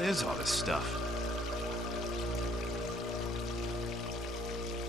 What is all this stuff?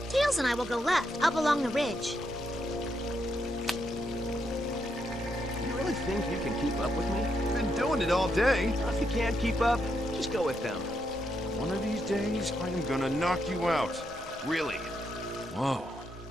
Tails and I will go left, up along the ridge. You really think you can keep up with me? Been doing it all day. If you can't keep up, just go with them. One of these days, I am gonna knock you out. Really. Whoa.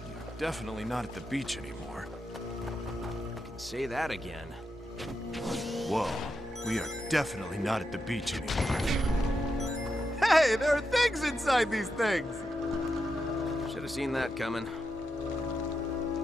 You're definitely not at the beach anymore. Can say that again. Whoa. We are definitely not at the beach anymore. Hey, there are things inside these things! Should have seen that coming.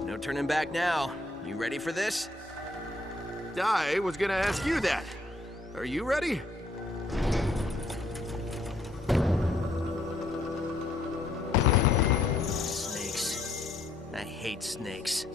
No turning back now. You ready for this? I was gonna ask you that. Are you ready? Snakes. I hate snakes.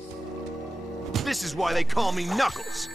This is why they call me Knuckles.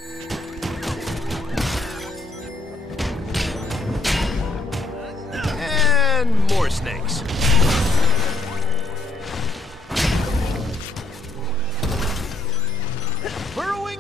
And more snakes. Burrowing.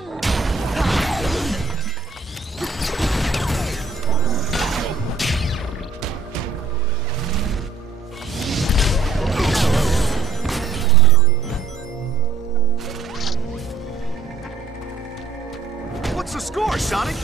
What's the score, Sonic?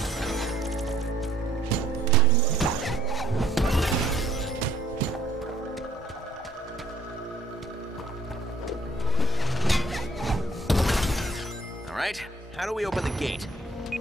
Right, how do we open the gate? We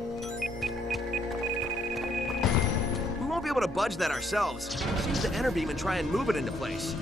won't be able to budge that ourselves. Use the Enerbeam and try and move it into place.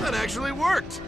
That actually worked.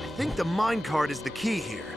I think the mine card is the key here.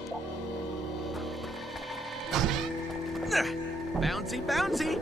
Bouncy, bouncy!